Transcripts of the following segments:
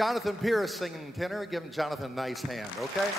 Jonathan Pierce singing tenor. Give him Jonathan a nice hand, okay?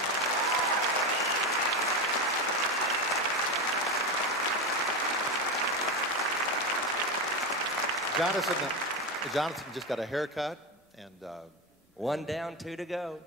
Jonathan, uh, Jonathan just got a haircut, and uh, One down, two to go.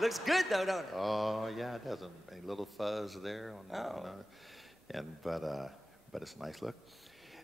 Looks good though, don't it? oh yeah, it doesn't a little fuzz there on, the- Oh. on the- and but uh, but it's a nice look.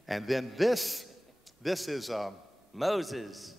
And then this this is um, Moses.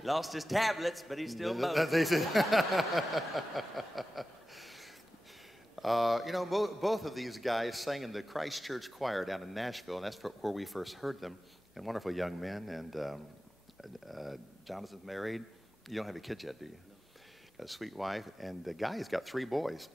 He lost his tablets, but he's still Moses. Uh, you know, bo- both of these guys sang in the Christ Church choir down in Nashville, and that's where- where we first heard them. And wonderful young men. And um, uh, Jonathan's married. You don't have a kid yet, do you? Got a sweet wife. And the guy's got three boys.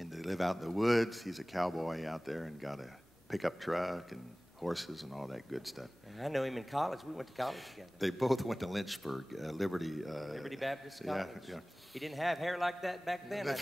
And they live out in the woods. He's a cowboy out there and got a pickup truck and horses and all that good stuff. And I know him in college. We went to college together. They both went to Lynchburg, uh, Liberty. Uh, Liberty Baptist College. yeah. yeah. He didn't have hair like that back then. I.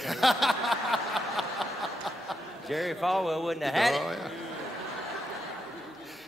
Jerry Falwell wouldn't have had Oh, it. yeah.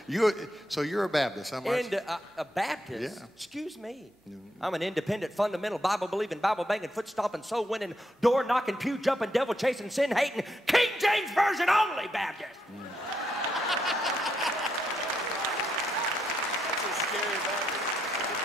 You, so you're a Baptist, I'm And uh, a Baptist, Yeah. excuse me. I'm an independent, fundamental, Bible believing, Bible banging, foot stomping, soul winning, door knocking, pew jumping, devil chasing, sin hating, King James Version only Baptist.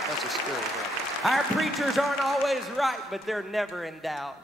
That's a scary Baptist. Our preachers aren't always right, but they're never in doubt.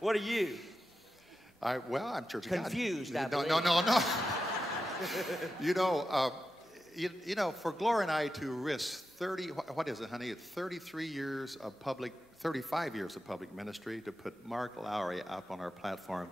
what are you? I, well, I'm Church of Confused, I God. No, no, no, no. you know, uh, you, you know, for Gloria and I to risk 30, what is it, honey? 33 years of public, 35 years of public ministry to put Mark Lowry up on our platform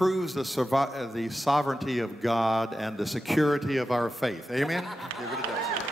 proves the, uh, the sovereignty of God and the security of our faith. Amen? it really does.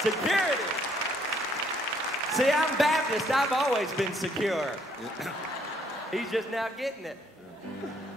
Security. See, I'm Baptist. I've always been secure. He's just now getting it.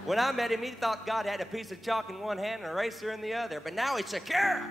When I met him, he thought God had a piece of chalk in one hand and a eraser in the other, but now he's secure.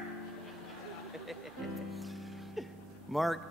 Mark,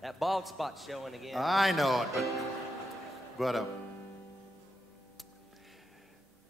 That bald spot's showing again. I know it, but, but uh,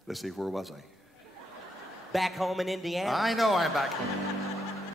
let's see, where was I? Back home in Indiana. I know I'm back.